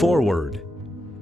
Forward.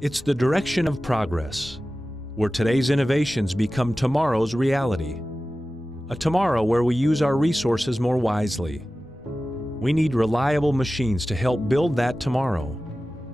It's the direction of progress, where today's innovations become tomorrow's reality. A tomorrow where we use our resources more wisely. We need reliable machines to help build that tomorrow.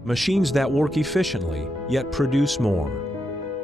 Machines that work efficiently, yet produce more.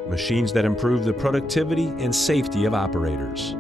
Machines that improve the productivity and safety of operators.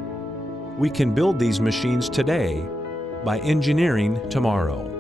We can build these machines today by engineering tomorrow.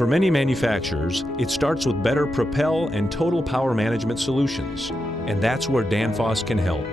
For many manufacturers, it starts with better propel and total power management solutions, and that's where Danfoss can help.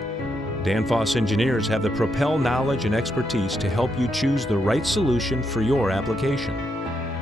Danfoss engineers have the propel knowledge and expertise to help you choose the right solution for your application.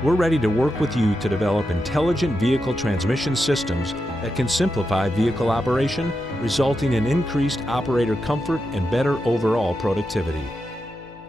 We're ready to work with you to develop intelligent vehicle transmission systems that can simplify vehicle operation, resulting in increased operator comfort and better overall productivity.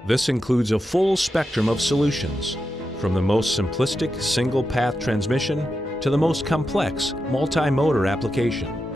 This includes a full spectrum of solutions, from the most simplistic single path transmission to the most complex multi motor application.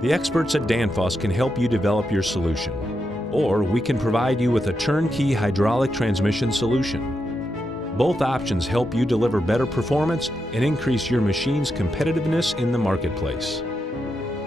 The experts at Danfoss can help you develop your solution, or we can provide you with a turnkey hydraulic transmission solution. Both options help you deliver better performance and increase your machine's competitiveness in the marketplace.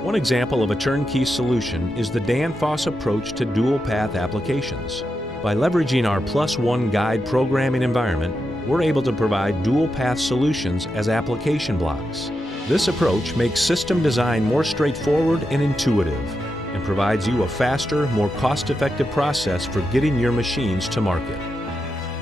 One example of a turnkey solution is the Danfoss approach to dual path applications. By leveraging our Plus One Guide programming environment, we're able to provide dual path solutions as application blocks. This approach makes system design more straightforward and intuitive and provides you a faster, more cost-effective process for getting your machines to market.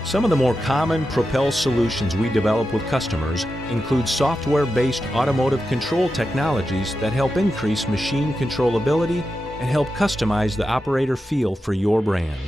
Some of the more common Propel solutions we develop with customers include software-based automotive control technologies that help increase machine controllability and help customize the operator feel for your brand.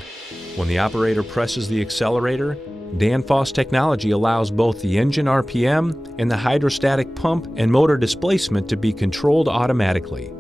When the operator presses the accelerator, Danfoss technology allows both the engine RPM and the hydrostatic pump and motor displacement to be controlled automatically.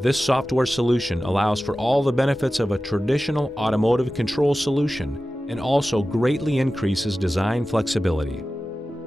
This software solution allows for all the benefits of a traditional automotive control solution and also greatly increases design flexibility.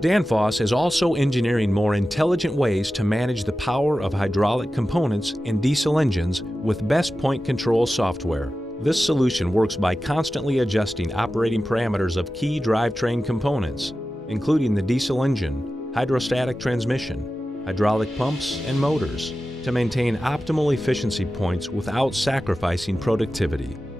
Danfoss is also engineering more intelligent ways to manage the power of hydraulic components in diesel engines with best point control software. This solution works by constantly adjusting operating parameters of key drivetrain components, including the diesel engine, hydrostatic transmission, hydraulic pumps, and motors, to maintain optimal efficiency points without sacrificing productivity.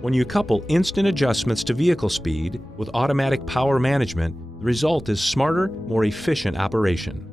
When you couple instant adjustments to vehicle speed with automatic power management, the result is smarter, more efficient operation.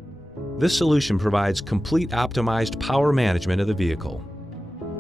This solution provides complete optimized power management of the vehicle.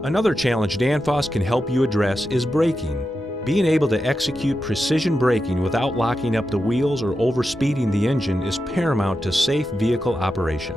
Another challenge Danfoss can help you address is braking. Being able to execute precision braking without locking up the wheels or overspeeding the engine is paramount to safe vehicle operation.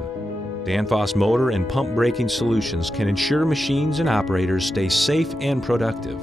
Danfoss motor and pump braking solutions can ensure machines and operators stay safe and productive.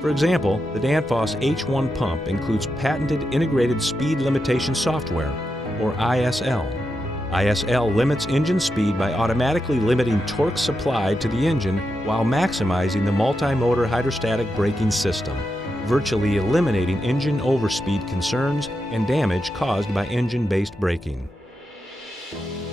For example, the Danfoss H1 pump includes patented Integrated Speed Limitation Software, or ISL, ISL limits engine speed by automatically limiting torque supplied to the engine while maximizing the multi-motor hydrostatic braking system, virtually eliminating engine overspeed concerns and damage caused by engine-based braking.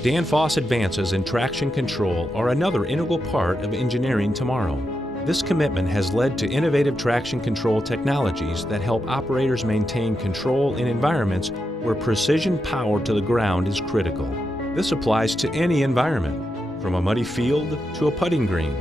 Danfoss advances in traction control are another integral part of engineering tomorrow. This commitment has led to innovative traction control technologies that help operators maintain control in environments where precision power to the ground is critical. This applies to any environment, from a muddy field to a putting green,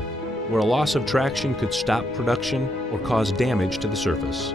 where a loss of traction could stop production or cause damage to the surface.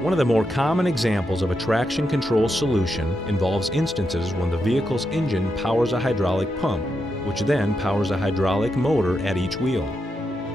One of the more common examples of a traction control solution involves instances when the vehicle's engine powers a hydraulic pump, which then powers a hydraulic motor at each wheel.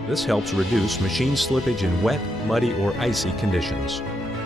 This helps reduce machine slippage in wet, muddy, or icy conditions.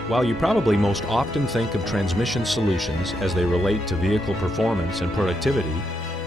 While you probably most often think of transmission solutions as they relate to vehicle performance and productivity,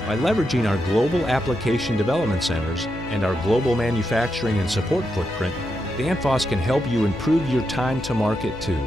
by leveraging our global application development centers and our global manufacturing and support footprint, Danfoss can help you improve your time to market too.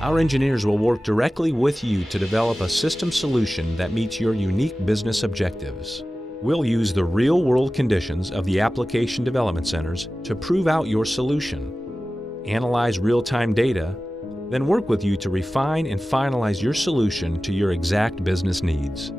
Our engineers will work directly with you to develop a system solution that meets your unique business objectives. We'll use the real-world conditions of the application development centers to prove out your solution analyze real-time data, then work with you to refine and finalize your solution to your exact business needs.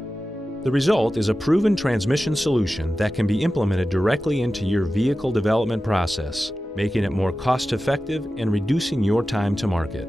The result is a proven transmission solution that can be implemented directly into your vehicle development process, making it more cost-effective and reducing your time to market.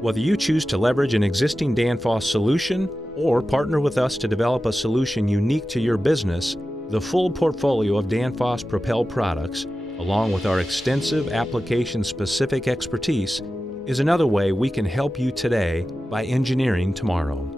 Whether you choose to leverage an existing Danfoss solution or partner with us to develop a solution unique to your business, the full portfolio of Danfoss Propel products, along with our extensive application specific expertise, is another way we can help you today by engineering tomorrow.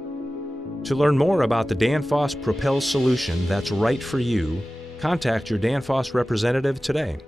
To learn more about the Danfoss Propel solution that's right for you, contact your Danfoss representative today.